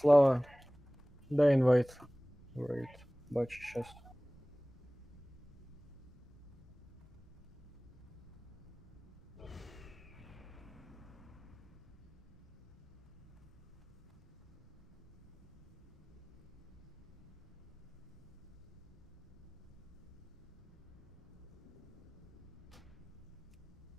Слава, дай инвайт. Wait, бачу сейчас.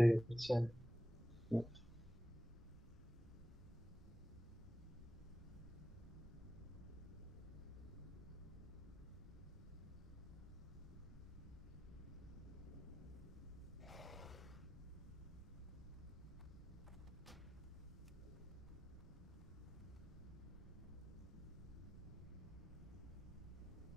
It's,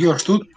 Ёж, тут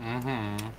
Угу.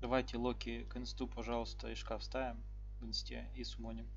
Давайте Локи к инсту, пожалуйста, и шкаф ставим в инсте и сумоним.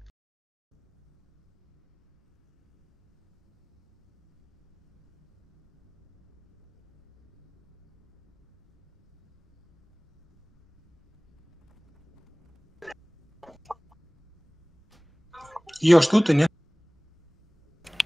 Ёж, тут и нет.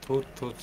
Тут, тут.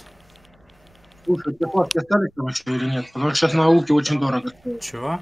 Слушай, тебе фласки остались там еще или нет? Потому что сейчас на ауке очень дорого. Чего?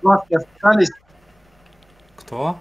Фласки остались. Кто?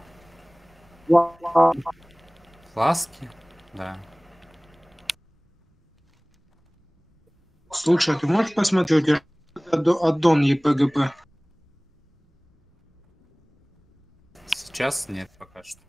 Фласки? Да. Слушай, а ты можешь посмотреть, у тебя аддо- аддон ЕПГП? Сейчас нет пока что.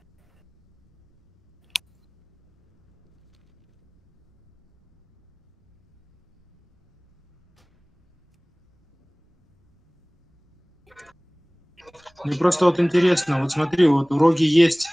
Мне просто вот интересно, вот смотри, вот у Роги есть...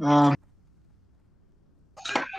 а,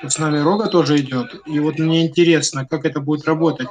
вот с нами Рога тоже идет, и вот мне интересно, как это будет работать.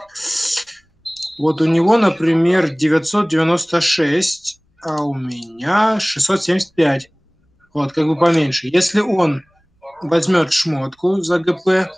Вот у него, например, 996, а у меня 675. Вот, как бы поменьше. Если он возьмет шмотку за ГП, э,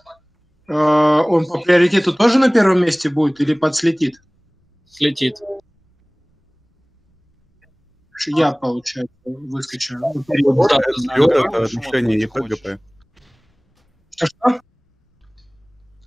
он по приоритету тоже на первом месте будет или подслетит? Слетит. Я, получается, выскочу. Да, Сбер это отношение ЕПГП. Что-что?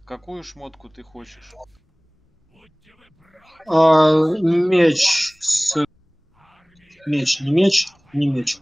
Какую шмотку ты хочешь? А, меч с... Меч, не меч, не меч.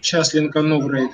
Сейчас линкану в рейд.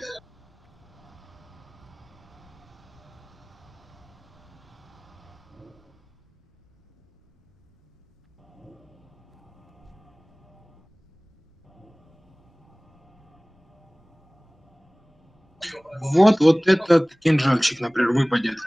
Вот, вот этот кинжальчик, например, выпадет.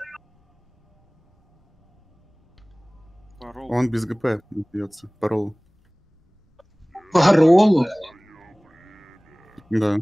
Парол. Он без ГП бьется. По роллу? Да.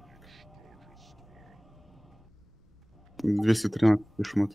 213 шмот.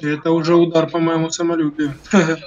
Это уже удар по моему самолюбию.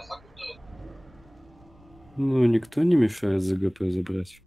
Ну, никто не мешает ЗГП забрать.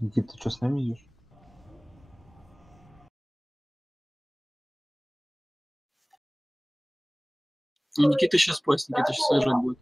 Никита, ты что с нами идешь? Ну, Никита сейчас поезд, Никита сейчас выезжать будет.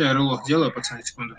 Я релог делаю, пацаны, секунду.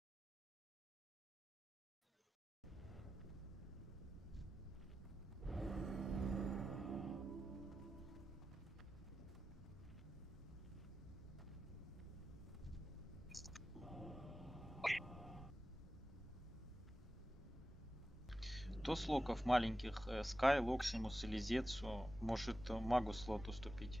Кто с локов маленьких? э, Скай, Локсимус или Зецу может э, магу слот уступить?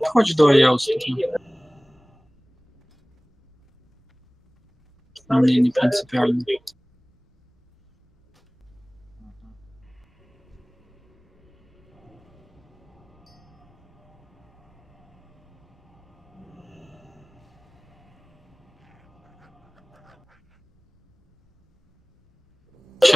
Хочешь, давай я уступлю. Мне не принципиально.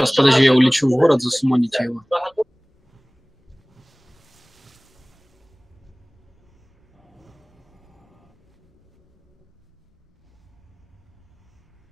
Сейчас, подожди, я улечу в город, засумоните его.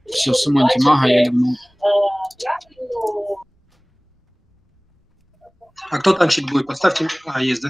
Все, сумоньте мага, я ливну. А кто танчить будет? Поставьте... А, есть, да?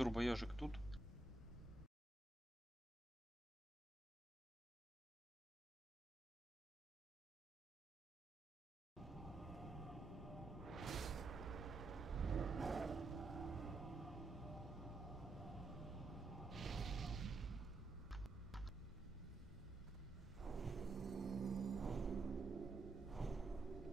Турбоежик тут?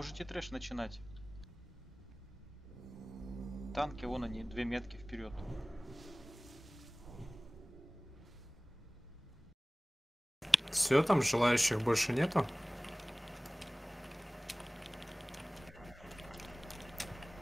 Можете трэш начинать. Танки, вон они, две метки вперед. Все, там желающих больше нету?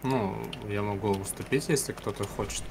Ну, я могу уступить, если кто-то хочет.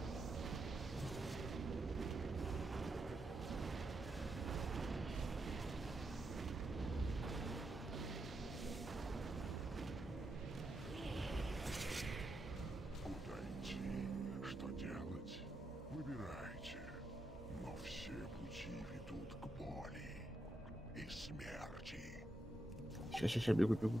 Сейчас, сейчас, бегу, бегу.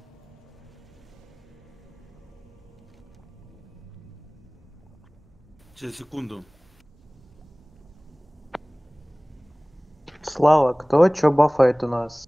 Сейчас, секунду. Слава, кто чё бафает у нас?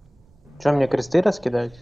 Чё, мне кресты раскидать?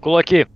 Кулаки.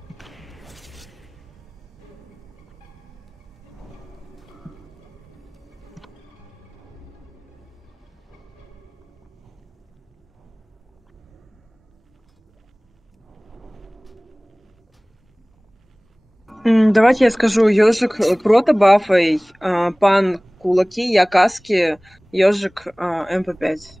Давайте я скажу, ежик э, прото бафой, а, пан кулаки, я каски, ежик а, МП5.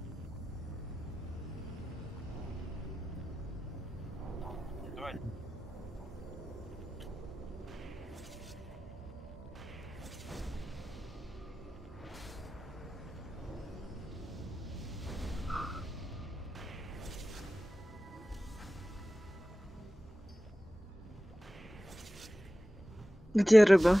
Где рыба?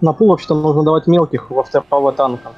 На пул вообще-то нужно давать мелких во второго танка.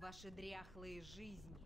Ваши дряхлые жизни,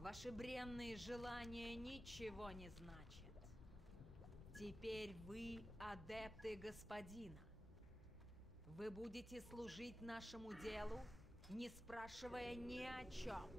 ваши бренные желания ничего не значат. Теперь вы адепты господина. Вы будете служить нашему делу, не спрашивая ни о чем.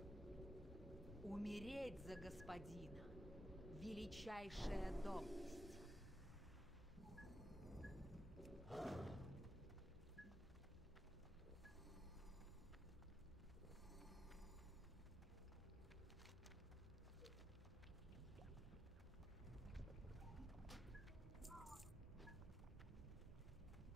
Умереть за господина – величайшая доблесть.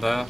Да.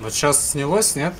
Вот сейчас снялось, нет?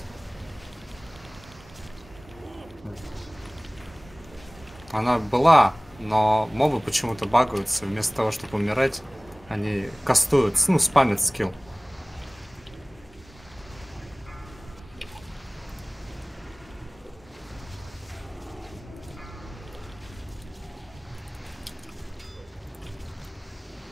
Она была, но мобы почему-то багаются. Вместо того, чтобы умирать, они кастуют, ну, спамят скилл.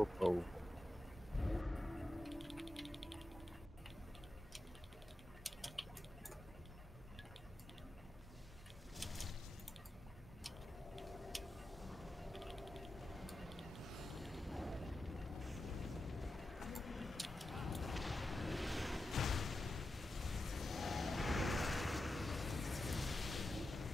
GoPro.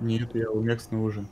Нет, я у Мекс уже.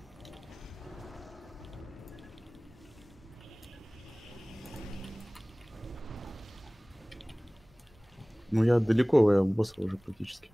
Ну, я далеко, я босса уже практически.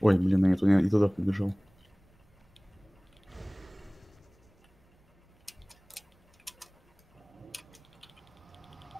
Ой, блин, я, туда- и туда побежал.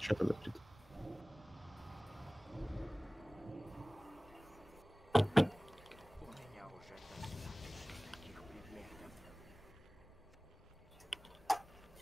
Сейчас тогда приду.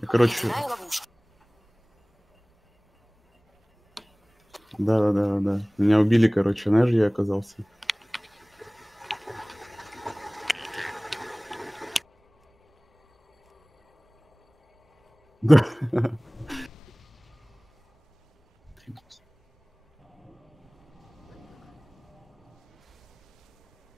Я, Короче, да, да, да, да. Меня убили, короче, знаешь, я оказался?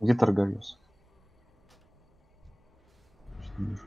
Где Таргариус? Что вижу.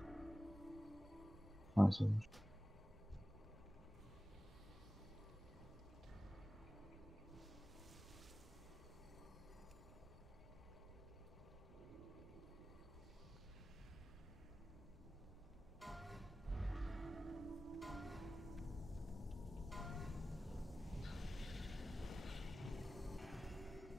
А, всё,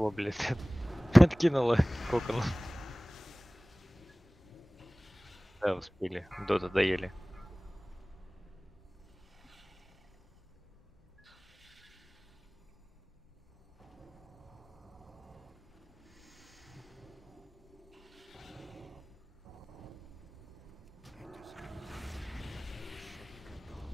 вижу. О, блядь. Откинула кокон. Да, успели. Дота доели.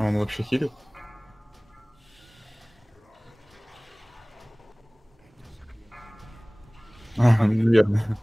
А он вообще хилит? А, верно.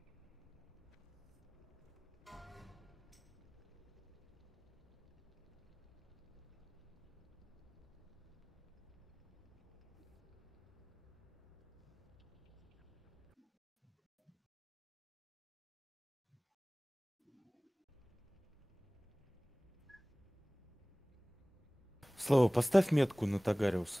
Слава, поставь метку на Тагариуса.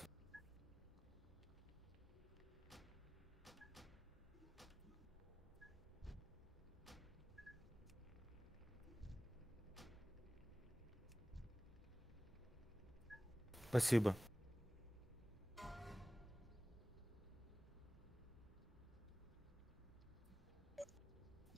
Спасибо.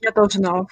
Я тоже на.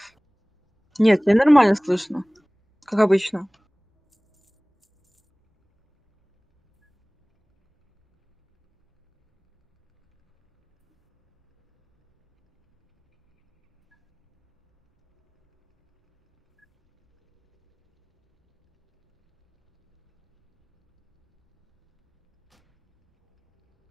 Нет, я нормально слышно. Как обычно.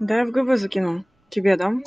Да, я в ГВ закину. Тебе дам?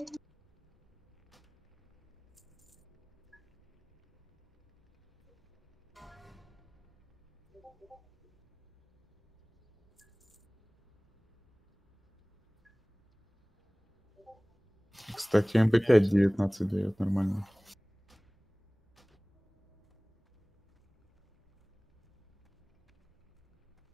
Кстати, МП5 19 дает нормально.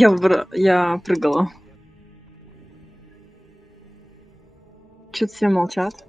Я выбра... я прыгала. Чё-то все молчат.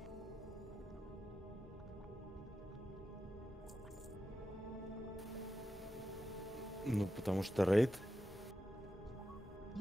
Ну, потому что рейд.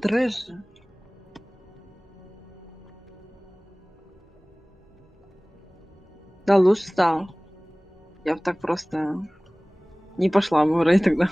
Трэш же. Да, лучше стал. Я бы так просто не пошла бы в рейд тогда.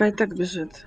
Кай так бежит.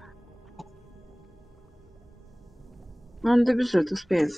Ну, Он добежит, успеет.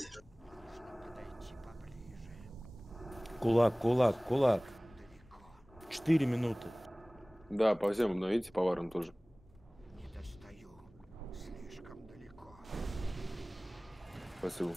Кулак, кулак, кулак. Четыре минуты. Да, по всем обновите, по варам тоже. Спасибо.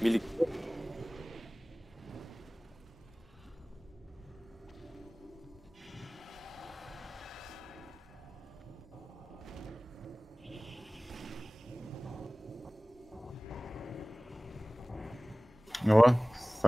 Мили...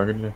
сагли.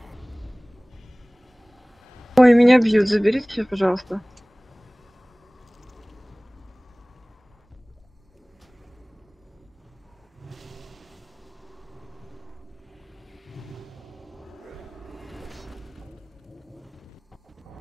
Ой, меня бьют, заберите, пожалуйста.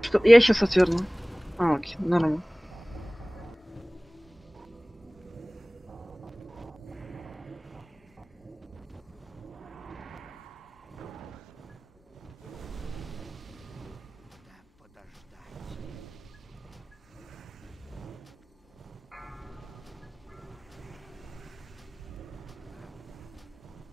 Что? Я сейчас отверну. А, окей, нормально.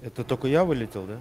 Это только я вылетел, да?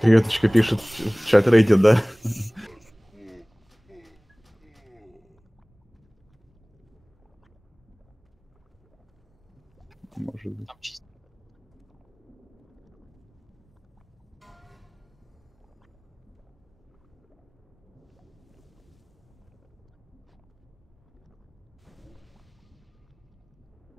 Креветочка пишет в в чат рейдит, да?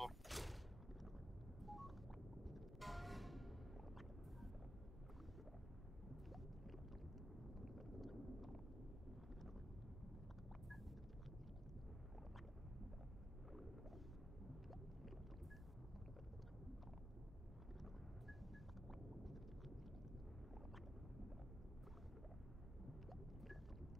Я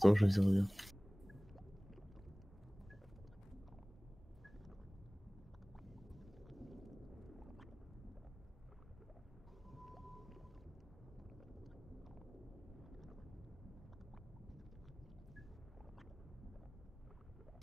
тоже взял ее.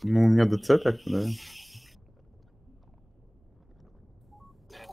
Ну, у меня ДЦ так, да.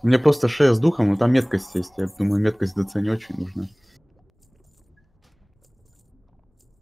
У меня просто шея с духом, но там меткость есть. Я думаю, меткость ДЦ не очень нужна.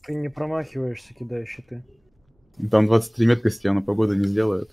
Ты не промахиваешься, кидая щиты. Там 23 меткости, она погода не сделает.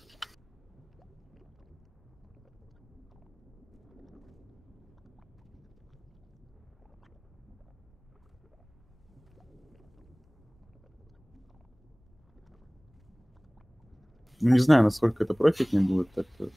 Ну, не знаю, насколько это профитнее будет. Так-то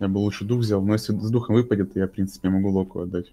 я бы лучше дух взял. Но если с духом выпадет, я, в принципе, могу локу отдать.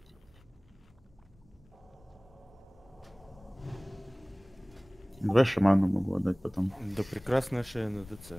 Два шамана могу отдать потом. Да прекрасная шея на ДЦ.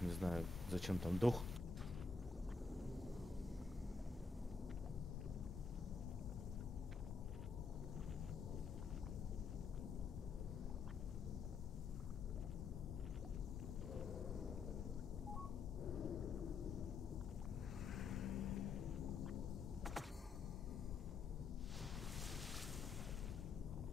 Не знаю, зачем там дух.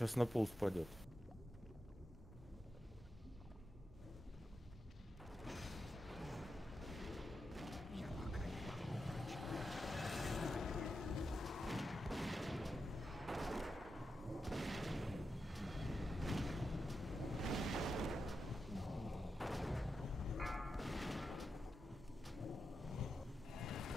Сейчас на пол спадет.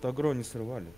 Тагро не срывали.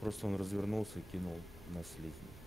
Просто он развернулся и кинул на слизни.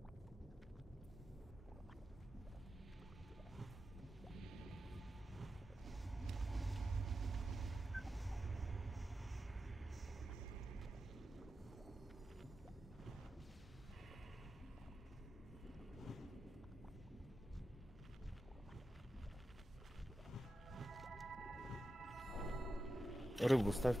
Рыбу ставьте.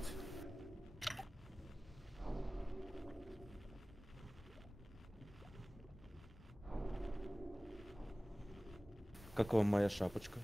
Как вам моя шапочка?